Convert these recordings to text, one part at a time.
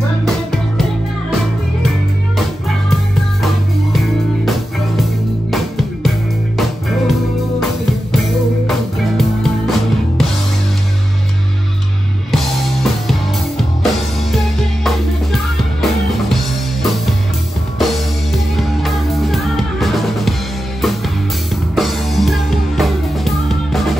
One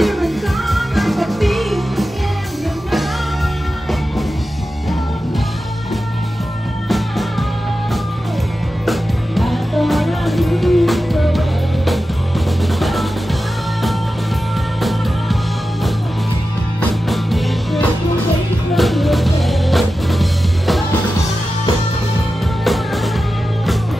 Here we go.